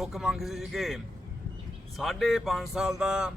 ਮੁੱਖ ਮੰਗ ਸੀ ਕਿ ਸਾਢੇ ਪੰਜ ਸਾਲ ਦਾ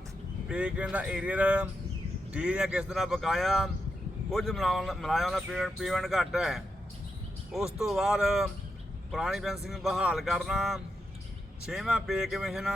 ਪੇ ਦਾ ਏਰੀਅਰ ਡੀ ਜਾਂ ਕਿਸ ਤਰ੍ਹਾਂ ਬਕਾਇਆ, ਕੁਝ ਮੁਲਾਜ਼ਮਾਂ ਮੁਲਾਜ਼ਮਾਂ ਦਾ ਪੇਮੈਂਟ ਪੇਮੈਂਟ ਘੱਟ ਹੈ। ਉਸ ਤੋਂ ਬਾਅਦ ਪੁਰਾਣੀ ਪੈਨਸ਼ਨ ਬਹਾਲ ਕਰਨਾ, ਛੇਵਾਂ ਪੇ ਕਮਿਸ਼ਨ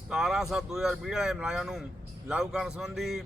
17 7 2020 ਵਾਲੇ ਮੁਲਾਜ਼ਮਾਂ ਨੂੰ ਲਾਗੂ ਕਰਨ ਸੰਬੰਧੀ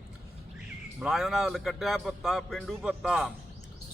ਮੁਲਾਜ਼ਮਾਂ ਨਾਲ ਕੱਟਿਆ ਭੱਤਾ, ਪਿੰਡੂ ਭੱਤਾ,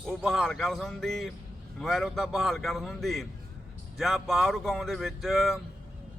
ਉਹ ਬਹਾਲ ਕਰਨ ਸੰਬੰਧੀ ਮੋਬਾਈਲ ਉੱਤੇ ਬਹਾਲ ਕਰਨ ਸੰਬੰਧੀ ਜਾਂ ਪਾਵਰ ਕਾਮ ਦੇ ਵਿੱਚ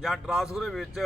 ਜਾਂ ਟਰਾਂਸਫਰ ਵਿੱਚ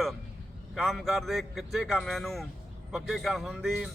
ਕੰਮ ਕਰਦੇ ਕੱਚੇ ਕਾਮਿਆਂ ਨੂੰ ਪੱਕੇ ਕਰਨ ਸੰਬੰਧੀ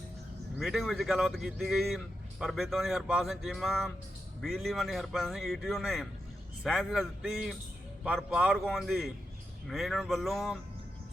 ਮੀਟਿੰਗ ਵਿੱਚ ਗੱਲਬਾਤ ਕੀਤੀ ਗਈ। ਪਰ ਬੇਤੋਂ ਹਰਪਾਲ ਸਿੰਘ ਚੀਮਾ, ਬਿਜਲੀ ਮੰਤਰੀ ਹਰਪਾਲ ਸਿੰਘ ਈਟੀਓ ਨੇ ਸਹਿਮਤੀ ਦਿੱਤੀ। ਪਰ ਪਾਵਰ ਕਾਮ ਦੀ ਮੈਨੇਜਮੈਂਟ ਵੱਲੋਂ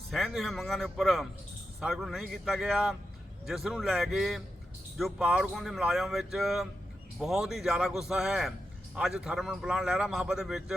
ਸਹਿਮਤੀ ਹੋਏ ਮੰਗਾਂ ਦੇ ਉੱਪਰ ਸਰਕਲ ਨਹੀਂ ਕੀਤਾ ਗਿਆ, ਜਿਸ ਨੂੰ ਲੈ ਕੇ ਜੋ ਪਾਵਰ ਕਾਮ ਦੇ ਮੁਲਾਜ਼ਮਾਂ ਵਿੱਚ ਬਹੁਤ ਹੀ ਜ਼ਿਆਦਾ ਗੁੱਸਾ ਹੈ। ਅੱਜ ਥਰਮਲ ਪਲਾਂਟ ਲਹਿਰਾ ਮਹਾਬਤ ਦੇ ਵਿੱਚ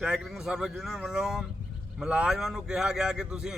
ਟੈਕਨੀਕਲ ਸਰਵਿਸ ਯੂਨੀਅਨ ਵੱਲੋਂ ਮੁਲਾਜ਼ਮਾਂ ਨੂੰ ਕਿਹਾ ਗਿਆ ਕਿ ਤੁਸੀਂ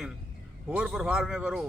ਹੋਰ ਪਰਫਾਰਮੇ ਕਰੋ,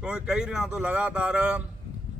ਕਿਉਂਕਿ ਕਈ ਦਿਨਾਂ ਤੋਂ ਲਗਾਤਾਰ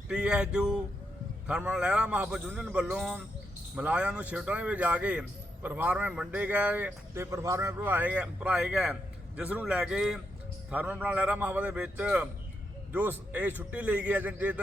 ਟੀਐਸਯੂ ਥਰਮਲ ਲਹਿਰਾ ਮਹਾਬਤ ਯੂਨੀਅਨ ਵੱਲੋਂ ਮੁਲਾਜ਼ਮਾਂ ਨੂੰ ਸ਼ਿਫਟਾਂ ਵਿੱਚ ਜਾ ਕੇ ਪਰਫਾਰਮੇ ਵੰਡੇ ਗਏ ਤੇ ਪਰਫਾਰਮੇ ਭਰਾਏ ਗਏ ਭਰਾਏ ਗਏ, ਜਿਸ ਨੂੰ ਲੈ ਕੇ ਥਰਮਲ ਲਹਿਰਾ ਮਹਾਬਤ ਦੇ ਵਿੱਚ ਜੋ ਇਹ ਛੁੱਟੀ ਲਈ ਗਈ ਹੈ ਜਨਜੀਤ,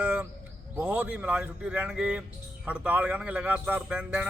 ਬਹੁਤ ਹੀ ਮੁਲਾਜ਼ਮ ਛੁੱਟੀ ਰਹਿਣਗੇ, ਹੜਤਾਲ ਕਰਨਗੇ ਲਗਾਤਾਰ 3 ਦਿਨ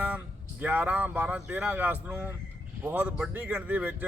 11 12 13 ਅਗਸਤ ਨੂੰ ਬਹੁਤ ਵੱਡੀ ਗਿਣਤੀ ਵਿੱਚ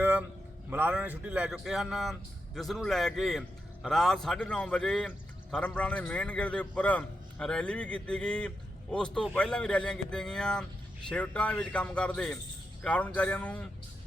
ਮੁਲਾਜ਼ਮਾਂ ਨੇ ਛੁੱਟੀ ਲੈ ਚੁੱਕੇ ਹਨ, ਜਿਸ ਨੂੰ ਲੈ ਕੇ ਰਾਤ 9:30 ਵਜੇ ਧਰਮਪੁਰਾ ਦੇ ਮੇਨ ਗੇਟ ਦੇ ਉੱਪਰ ਰੈਲੀ ਵੀ ਕੀਤੀ ਗਈ। ਉਸ ਤੋਂ ਪਹਿਲਾਂ ਵੀ ਰੈਲੀਆਂ ਕੀਤੀਆਂ ਗਈਆਂ। ਸ਼ਿਫਟਾਂ ਵਿੱਚ ਕੰਮ ਕਰਦੇ ਕਰਮਚਾਰੀਆਂ ਨੂੰ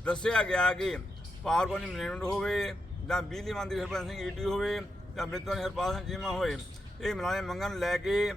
ਦੱਸਿਆ ਗਿਆ ਕਿ ਪਾਵਰ ਕੋਨੀ ਮੈਨੇਜਮੈਂਟ ਹੋਵੇ ਜਾਂ ਬਿਜਲੀ ਮੰਤਰੀ ਹਰਪਾਲ ਸਿੰਘ ਈਟੀ ਹੋਵੇ ਜਾਂ ਮਿੱਤਰ ਹਰਪਾਲ ਸਿੰਘ ਚੀਮਾ ਹੋਏ ਇਹ ਮੁਲਾਜ਼ਮ ਮੰਗਣ ਨੂੰ ਲੈ ਕੇ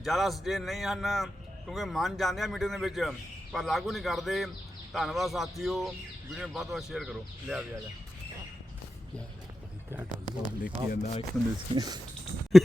ਜ਼ਿਆਦਾ ਸਟੇਜ ਨਹੀਂ ਹਨ, ਕਿਉਂਕਿ ਮੰਨ ਜਾਂਦੇ ਆ ਮੀਟਿੰਗ ਦੇ ਵਿੱਚ, ਪਰ ਲਾਗੂ ਨਹੀਂ ਕਰਦੇ। ਧੰਨਵਾਦ ਸਾਥੀਓ, ਵੀਡੀਓ ਨੂੰ ਵੱਧ ਤੋਂ ਵੱਧ ਸ਼ੇਅਰ ਕਰੋ। ਲਿਆ ਵੀ ਆ ਜਾ।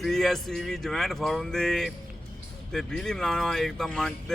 ਪੀਐਸਸੀਵੀ ਜੁਆਇੰਟ ਫੋਰਮ ਦੇ ਤੇ ਬਿਜਲੀ ਮਲਾਣਾ ਏਕਤਾ ਮੰਚ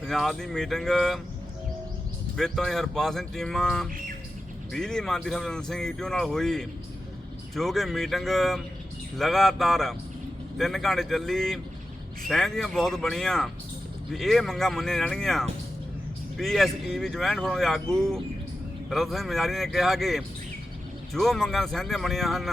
ਪੰਜਾਬ ਦੀ ਮੀਟਿੰਗ ਬੇਤੋਂ ਹਰਪਾਲ ਸਿੰਘ ਚੀਮਾ, ਬਿਜਲੀ ਮੰਤਰੀ ਹਰਜਨ ਸਿੰਘ ਈਟੀਓ ਨਾਲ ਹੋਈ, ਜੋ ਕਿ ਮੀਟਿੰਗ ਲਗਾਤਾਰ 3 ਘੰਟੇ ਚੱਲੀ। ਸਹਿਮਤੀਆਂ ਬਹੁਤ ਬਣੀਆਂ ਵੀ ਇਹ ਮੰਗਾਂ ਮੰਨੀਆਂ ਜਾਣਗੀਆਂ। ਪੀਐਸਈਵੀ ਜੁਆਇੰਟ ਫੋਰਮ ਦੇ ਆਗੂ ਰਤਨ ਸਿੰਘ ਮਜਾਰੀ ਨੇ ਕਿਹਾ ਕਿ ਜੋ ਮੰਗਾਂ ਸਹਿਮਤੀਆਂ ਬਣੀਆਂ ਹਨ,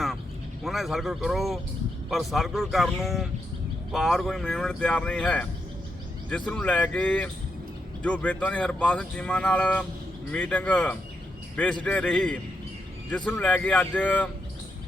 ਉਹਨਾਂ ਦੀ ਸਰਕਲ ਕਰੋ, ਪਰ ਸਰਕਲ ਕਰਨ ਨੂੰ ਪਾਰ ਕੋਈ ਮੈਨੇਜਮੈਂਟ ਤਿਆਰ ਨਹੀਂ ਹੈ। ਜਿਸ ਨੂੰ ਲੈ ਕੇ ਜੋ ਬੇਤਾਂ ਦੀ ਹਰਪਾਲ ਸਿੰਘ ਚੀਮਾ ਨਾਲ ਮੀਟਿੰਗ ਬੇਸਡੇ ਰਹੀ, ਜਿਸ ਨੂੰ ਲੈ ਕੇ ਅੱਜ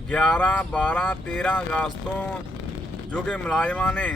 11 12 13 ਅਗਸਤ ਤੋਂ ਜੋ ਕਿ ਮੁਲਾਜ਼ਮਾਂ ਨੇ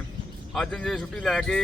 ਅੱਜ ਜੇ ਛੁੱਟੀ ਲੈ ਕੇ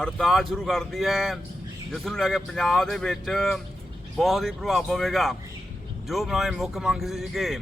ਹੜਤਾਲ ਸ਼ੁਰੂ ਕਰਤੀ ਹੈ। ਜਿਸ ਨੂੰ ਲੈ ਕੇ ਪੰਜਾਬ ਦੇ ਵਿੱਚ ਬਹੁਤ ਹੀ ਪ੍ਰਭਾਵ ਪਵੇਗਾ। ਜੋ ਬਣਾਏ ਮੁੱਖ ਮੰਗ ਸੀ ਕਿ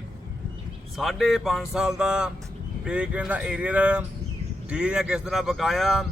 ਸਾਢੇ ਪੰਜ ਸਾਲ ਦਾ ਪੇ ਦਾ ਏਰੀਅਰ ਡੀ ਜਾਂ ਕਿਸ ਤਰ੍ਹਾਂ ਬਕਾਇਆ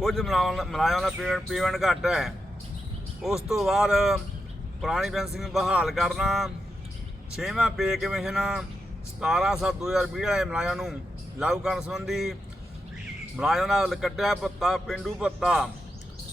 ਕੁਝ ਮੁਲਾਜ਼ਮਾਂ ਮੁਲਾਜ਼ਮਾਂ ਦਾ ਪੇਮੈਂਟ ਪੇਮੈਂਟ ਘੱਟ ਹੈ। ਉਸ ਤੋਂ ਬਾਅਦ ਪੁਰਾਣੀ ਪੈਨਸ਼ਨ ਬਹਾਲ ਕਰਨਾ, ਛੇਵਾਂ ਪੇ ਕਮਿਸ਼ਨ 17 7 2020 ਵਾਲੇ ਮੁਲਾਜ਼ਮਾਂ ਨੂੰ ਲਾਗੂ ਕਰਨ ਸੰਬੰਧੀ ਮੁਲਾਜ਼ਮਾਂ ਨਾਲ ਕੱਟਿਆ ਭੱਤਾ, ਪਿੰਡੂ ਭੱਤਾ।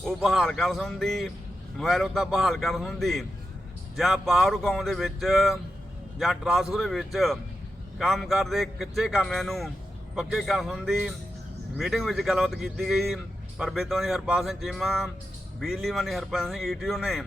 ਉਹ ਬਹਾਲ ਕਰ ਸੰਬੰਧੀ ਮੋਬਾਈਲ ਉੱਤੇ ਬਹਾਲ ਕਰਨ ਸੰਬੰਧੀ ਜਾਂ ਪਾਵਰ ਕਾਮ ਦੇ ਵਿੱਚ, ਜਾਂ ਟਰਾਂਸਫਰ ਦੇ ਵਿੱਚ ਕੰਮ ਕਰਦੇ ਕੱਚੇ ਕਾਮਿਆਂ ਨੂੰ ਪੱਕੇ ਕਰਨ ਸੰਬੰਧੀ ਮੀਟਿੰਗ ਵਿੱਚ ਗੱਲਬਾਤ ਕੀਤੀ ਗਈ, ਪਰ ਬੇਤੋਂ ਹਰਪਾਲ ਸਿੰਘ ਚੀਮਾ, ਬਿਜਲੀ ਮੰਤਰੀ ਹਰਪਾਲ ਸਿੰਘ ਈਟੀਓ ਨੇ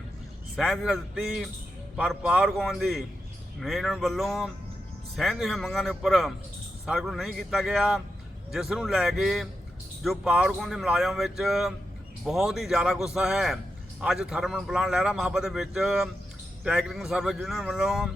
ਸਹਿਮਤੀ ਦਿੱਤੀ, ਪਰ ਪਾਵਰ ਕਾਮ ਦੀ ਮੈਨੇਜਮੈਂਟ ਵੱਲੋਂ ਸਹਿਮਤੀ ਹੋਏ ਮੰਗਾਂ ਦੇ ਉੱਪਰ ਸਰਕਲ ਨਹੀਂ ਕੀਤਾ ਗਿਆ, ਜਿਸ ਨੂੰ ਲੈ ਕੇ ਜੋ ਪਾਵਰ ਦੇ ਮੁਲਾਜ਼ਮ ਵਿੱਚ ਬਹੁਤ ਹੀ ਜ਼ਿਆਦਾ ਗੁੱਸਾ ਹੈ। ਅੱਜ ਥਰਮਲ ਪਲਾਂਟ ਲਹਿਰਾ ਮਹਾਬਤ ਦੇ ਵਿੱਚ ਟੈਕਨੀਕਲ ਸਰਵਿਸ ਯੂਨੀਅਨ ਵੱਲੋਂ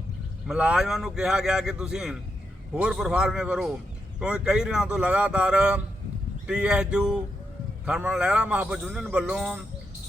ਮੁਲਾਜ਼ਮਾਂ ਨੂੰ ਕਿਹਾ ਗਿਆ ਕਿ ਤੁਸੀਂ ਹੋਰ ਪਰਫਾਰਮੇ ਕਰੋ, ਕਿਉਂਕਿ ਕਈ ਦਿਨਾਂ ਤੋਂ ਲਗਾਤਾਰ ਟੀਐਸਯੂ ਥਰਮਲ ਲਹਿਰਾ ਮਹਾਬਤ ਯੂਨੀਅਨ ਵੱਲੋਂ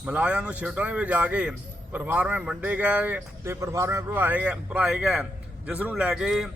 ਮੁਲਾਜ਼ਮਾਂ ਨੂੰ ਸ਼ਿਫਟਾਂ ਵਿੱਚ ਜਾ ਕੇ ਪਰਫਾਰਮੇ ਵੰਡੇ ਗਏ ਤੇ ਪਰਫਾਰਮੇ ਭਰਾਏ ਗਏ ਭਰਾਏ ਗਏ, ਜਿਸ ਨੂੰ ਲੈ ਕੇ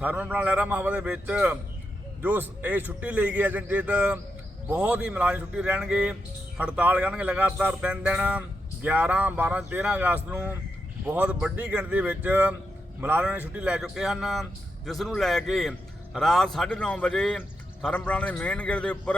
ਥਰਮਲ ਪਲਾਂਟ ਲਹਿਰਾ ਮਹਾਬਤ ਦੇ ਵਿੱਚ ਜੋ ਇਹ ਛੁੱਟੀ ਲਈ ਗਈ ਹੈ ਜਨਜੀਤ ਬਹੁਤ ਹੀ ਮੁਲਾਜ਼ਮ ਛੁੱਟੀ ਰਹਿਣਗੇ। ਹੜਤਾਲ ਕਰਨਗੇ ਲਗਾਤਾਰ 3 ਦਿਨ 11 12 13 ਅਗਸਤ ਨੂੰ ਬਹੁਤ ਵੱਡੀ ਗਿਣਤੀ ਵਿੱਚ ਮੁਲਾਜ਼ਮਾਂ ਨੇ ਛੁੱਟੀ ਲੈ ਚੁੱਕੇ ਹਨ, ਜਿਸ ਨੂੰ ਲੈ ਕੇ ਰਾਤ 9:30 ਵਜੇ ਧਰਮਪੁਰਾ ਦੇ ਮੇਨ ਗੇਟ ਦੇ ਉੱਪਰ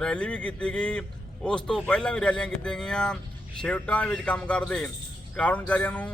ਰੈਲੀ ਵੀ ਕੀਤੀ ਗਈ। ਉਸ ਤੋਂ ਪਹਿਲਾਂ ਵੀ ਰੈਲੀਆਂ ਕੀਤੀਆਂ ਗਈਆਂ। ਸ਼ਿਫਟਾਂ ਵਿੱਚ ਕੰਮ ਕਰਦੇ ਕਰਮਚਾਰੀਆਂ ਨੂੰ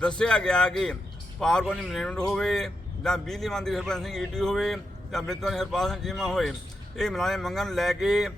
ਦੱਸਿਆ ਗਿਆ ਕਿ ਪਾਵਰ ਕੋਨੀ ਮੈਨੇਜਮੈਂਟ ਹੋਵੇ ਜਾਂ ਬਿਜਲੀ ਮੰਤਰੀ ਹਰਪਾਲ ਸਿੰਘ ਈਟੀ ਹੋਵੇ ਜਾਂ ਮਿੱਤਰ ਹਰਪਾਲ ਸਿੰਘ ਚੀਮਾ ਹੋਏ, ਇਹ ਮੁਲਾਜ਼ਮ ਮੰਗਣ ਨੂੰ ਲੈ ਕੇ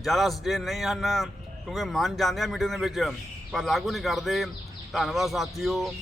ਜ਼ਿਆਦਾ ਸਟੇਜ ਨਹੀਂ ਹਨ, ਕਿਉਂਕਿ ਮੰਨ ਜਾਂਦੇ ਆ ਮੀਟਿੰਗ ਦੇ ਵਿੱਚ, ਪਰ ਲਾਗੂ ਨਹੀਂ ਕਰਦੇ। ਧੰਨਵਾਦ ਸਾਥੀਓ।